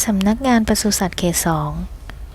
สำนักงานปศุสัตว์เขตสอง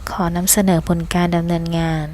ขอนำเสนอผลการดำเนินงาน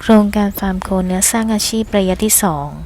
โครงการฟาร์มโคเนื้อสร้างอาชีพระยะที่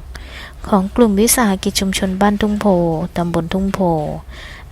2ของกลุ่มวิสาหกิจชุมชนบ้านทุ่งโพตำบลทุ่งโพ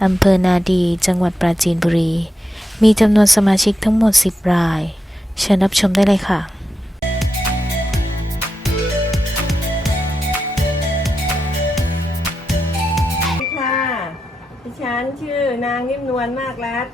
อำเภอนาดี จังหวัดปราจีนบุรี มีจำนวนสมาชิกทั้งหมด 10 ราย เชิญรับชมได้เลยค่ะสวัสดีค่ะดิฉันชื่อนางนิ่มนวลมากรัฐ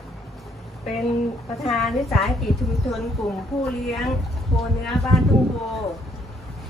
เป็นประธานวิสาหกิจชุมชนกลุ่มผู้เลี้ยงโคเนื้อบ้านทุ่งโพ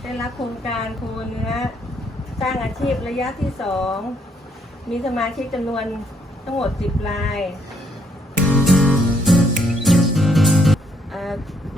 ได้รับโครงการโคเนื้อสร้างอาชีพระยะที่สองมีสมาชิกจำนวนทั้งหมด 10 ราย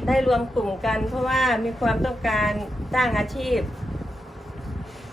ได้รวมกลุ่มกันเพราะว่ามีความต้องการสร้างอาชีพ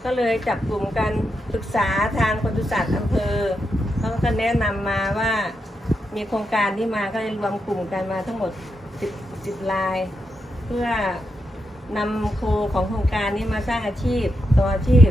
ก็เลยจับกลุ่มกันปรึกษาทางปศุสัตว์อำเภอเขาก็แนะนำมาว่า มีโครงการที่มาก็เลยรวมกลุ่มกันมาทั้งหมด 10 10ราย เพื่อนำโคของโครงการนี้มาสร้างอาชีพต่ออาชีพ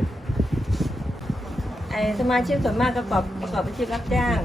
ไอสมาชิกส่วนมากก็ประกอบประกอบอาชีพรับจ้าง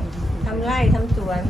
ทำไร่ทำสวน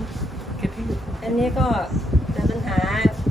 อันนี้ก็เกิดปัญหา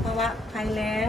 ภาวะภัยแล้ง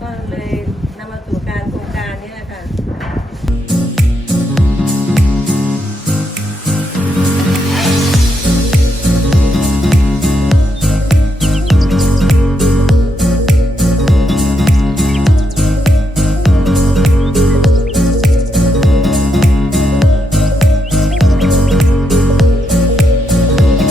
ก็เลยนำมาสู่การโครงการนี้แหละค่ะ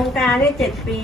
โครงการนี่เจ็ดปี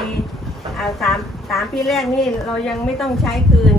อ่าสามสามปีแรกนี่เรายังไม่ต้องใช้คืน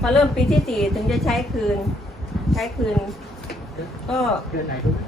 พอเริ่มปีที่สี่ถึงจะใช้คืน ใช้คืน ก็เดือนไหนรู้ไหม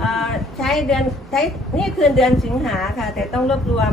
อ่าใช้เดือนใช้นี่คืนเดือนสิงหาค่ะ แต่ต้องรวบรวม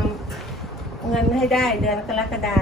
เงินให้ได้เดือนกรกฎา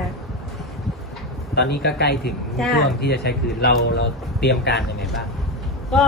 ตอนนี้ก็ใกล้ถึงจ้ะ ช่วงที่จะใช้คืนเราเราเตรียมการยังไงบ้าง ก็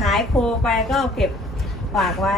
ขายโคไปก็เก็บฝากไว้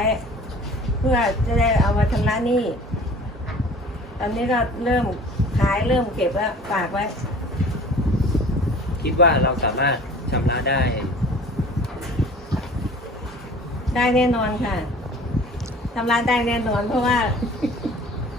เพื่อจะได้เอามาชำระหนี้ตอนนี้ก็เริ่มขายเริ่มเก็บแล้วฝากไว้ คิดว่าเราสามารถชำระได้ ได้แน่นอนค่ะทำร้านได้แน่นอน เพราะว่า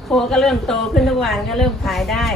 โคก็เริ่มโตขึ้นทุกวันก็เริ่มขายได้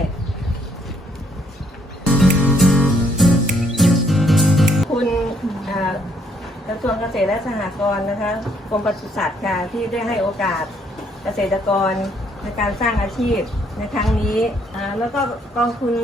กระทรวงเกษตรและสหกรณ์นะคะกรมปศุสัตว์ค่ะที่ได้ให้โอกาสเกษตรกรในการสร้างอาชีพในครั้งนี้แล้วก็กองทุน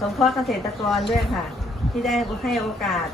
สงเคราะห์เกษตรกรด้วยค่ะ ที่ได้ให้โอกาส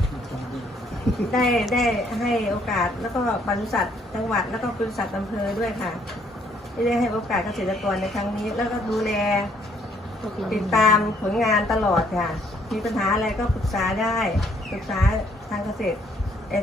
ได้ได้ให้โอกาสแล้วก็บริษัทจังหวัดแล้วก็บริษัทอำเภอด้วยค่ะ ที่ได้ให้โอกาสเกษตรกรในครั้งนี้ แล้วก็ดูแลติดตามผลงานตลอดค่ะ มีปัญหาอะไรก็ปรึกษาได้ปรึกษาทางเกษตร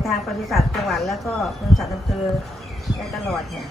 ทางบริษัทจังหวัดแล้วก็บริษัทอำเภอได้ตลอดเนี่ย